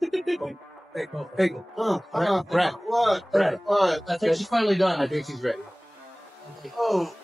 Hey, hey, Uh, uh, Brad. What? Brad. What? I think she's finally done. I think she's ready. Oh,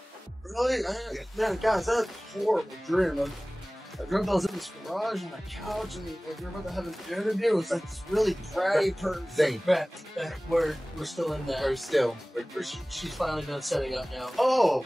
really? I, man, guys, that's a horrible dream. I, I dreamt I was in this garage on a couch and like, we were about to have an interview. It was like this really bratty person. Zane, Brad, uh, we're we're still in that. Or still. We're, we're, she, she's finally done setting up now. Oh,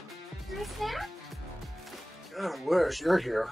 Can I snack? God, I wish you're here.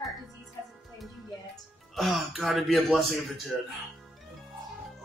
Heart disease hasn't claimed you yet. oh, God, it'd be a blessing if it did.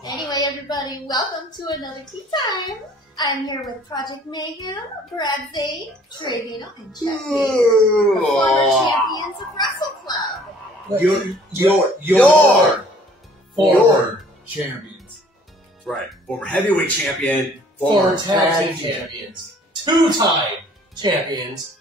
Anyway, everybody, welcome to another tea time. I'm here with Project Mayhem, Brad Zane, Tre Vino, and Chuck Hayes, the former champions of Wrestle Club. Your, your, Your. your, Former champions. Right. Former heavyweight champion. former tag team champions, two-time champions,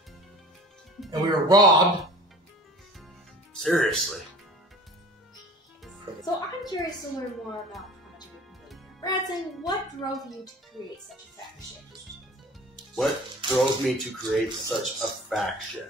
and we were robbed. Seriously. So I'm curious to learn more about Project Mayhem. What drove you to create such a faction? What drove me to create such a faction?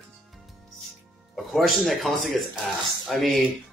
A question that constantly gets asked. I mean,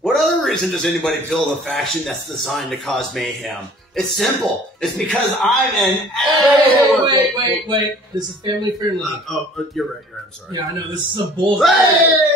what other reason does anybody build a faction that's designed to cause mayhem? It's simple. It's because I'm an. Hey, wait, wait, wait! This is family friendly. oh, uh, you're right. You're right. I'm sorry. Yeah, I know this is some bullshit. Hey!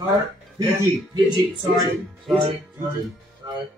Sorry, PG. PG. Sorry, PG. sorry, PG. sorry, sorry.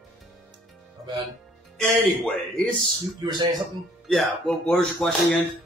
My bad. Anyways, You, you were saying something? yeah. What, what was your question again?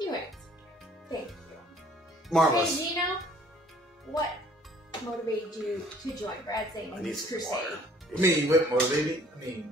Anyways, thank you. Marvelous. Hey, Gino, what motivated you to join Brad Zane I in need this some crusade? water. I mean, what motivated? I mean,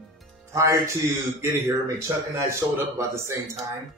prior to getting here, I mean, Chuck and I showed up about the same time.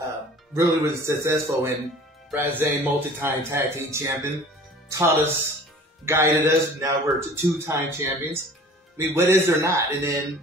Uh, really was successful and Brad Zane, multi-time tag team champion, taught us, guided us. Now we're two-time champions. I mean, what is there not? And then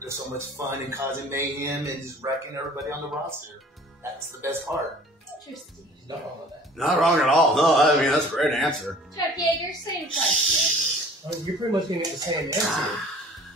there's so much fun and causing mayhem and just wrecking everybody on the roster. That's the best part. Interesting. Not all of that. Not wrong at all. No, I mean that's a great answer. Chuck Yeager, same question. I mean, you're pretty much gonna get the same answer.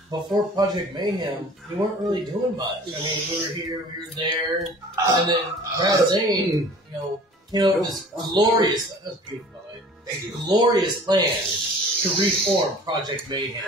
Before Project Mayhem, we weren't really doing much. I mean, we were here, we were there, and then uh, Brad Zane, you know, you know, this glorious, that was beautiful, by the way, Thank you. glorious plan to reform Project Mayhem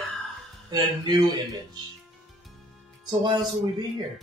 in a new image. So why else would we be here?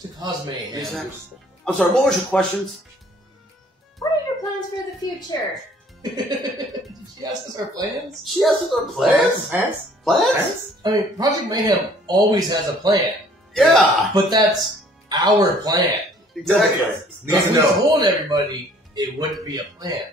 To cause mayhem. Exactly. I'm sorry. What was your questions? What are your plans for the future? She asked us our plans? She asked us our plans. Plans? Plans? I mean, Project Mayhem always has a plan, Yeah. but that's our plan. Exactly. If Need to we know. told everybody, it wouldn't be a plan.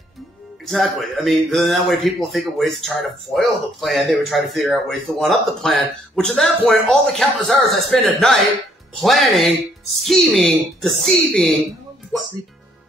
Exactly. I mean, then that way people think of ways to try to foil the plan. They would try to figure out ways to one up the plan, which at that point, all the countless hours I spend at night planning, scheming, deceiving. What?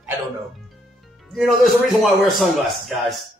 I don't know. You know, there's a reason why I wear sunglasses, guys.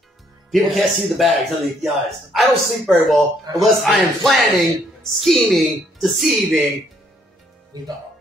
People can't see the bags underneath the eyes. I don't sleep very well unless I am planning, scheming, deceiving. We got all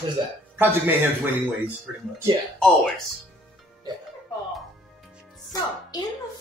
There's that. Project Mayhem's winning ways, pretty much. Yeah. Always.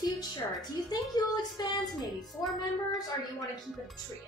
Future, do you think you will expand to maybe four members, or do you want to keep it a trio?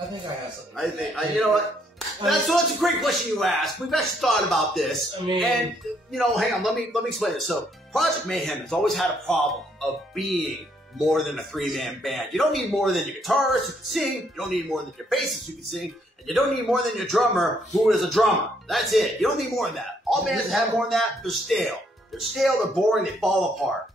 I think I have something. I think, I, you know what? That's, so that's a great question you asked. We've actually thought about this. I mean, And you know, hang on, let me let me explain this. So, Project Mayhem has always had a problem of being more than a three-man band. You don't need more than your guitarist who can sing. You don't need more than your bassist who can sing, and you don't need more than your drummer who is a drummer. That's it. You don't need more than that. All bands that have more than that, they're stale. They're stale. They're boring. They fall apart.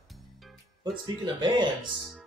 But speaking of bands,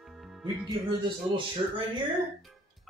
we can give her this little shirt right here,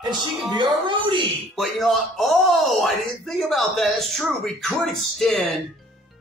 and she could be oh. our roadie. But you know, oh, I didn't think about that. That's true. We could extend.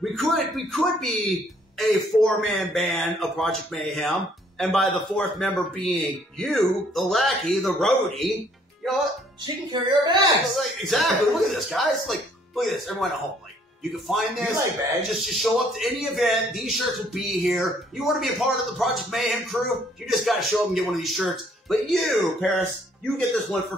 We could. We could be a four-man band of Project Mayhem, and by the fourth member being you, the lackey, the roadie. You know what? She can carry our bags. Like, exactly. Look at this, guys. Like, look at this. Everyone at home, like, you can find this. You like bags? Just to show up to any event. These shirts will be here. You want to be a part of the Project Mayhem crew? You just got to show up and get one of these shirts. But you, Paris, you get this one for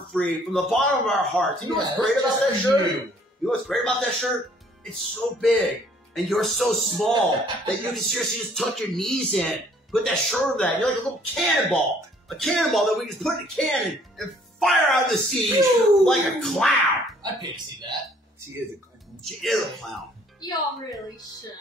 free from the bottom of our hearts. You know what's great about that shirt? you. You know what's great about that shirt? It's so big and you're so small that you can seriously just tuck your knees in. Put that shirt over that. You're like a little cannonball. A cannonball that we can just put in a cannon and fire out of the siege like a clown. I pay to see that. She is a clown. She is a clown. Y'all really shouldn't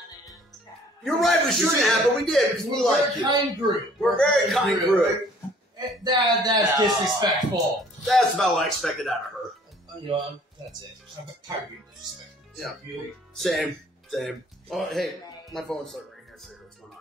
have. You're right, we shouldn't have, but we did because we like We're a kind group. We're a very kind group. Eh, That that's No. disrespectful. That's about what I expected out of her. Uh, You know, I'm, that's it. I'm tired of being disrespectful. Yeah. You- Same, same. Oh, hey, my phone's like right here. So what's going on?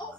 Oh,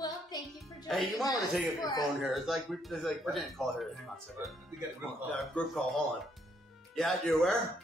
well, thank you for joining Hey, you might want to take up your phone here. It's like we, it's like we're gonna call here. Hang on a second. We got a group call. Yeah, group call. Hold on. Yeah, you aware?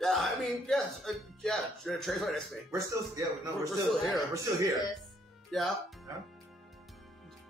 Yeah, I mean, yes, uh, yeah. Trace right next to me. We're still, yeah, no, we're, We're still, still here. We're still here. Yes. Yeah. Huh?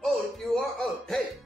Oh, you are. Oh, hey,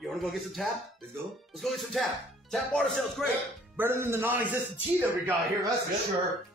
you want to go get some tap? Let's go. Let's go get some tap. Tap water sounds great. Better than the non-existent tea that we got here. That's for sure.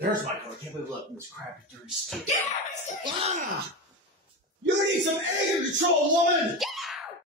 There's my car. I can't believe I left in this crappy, dirty, stupid. Ah! You need some anger control, woman!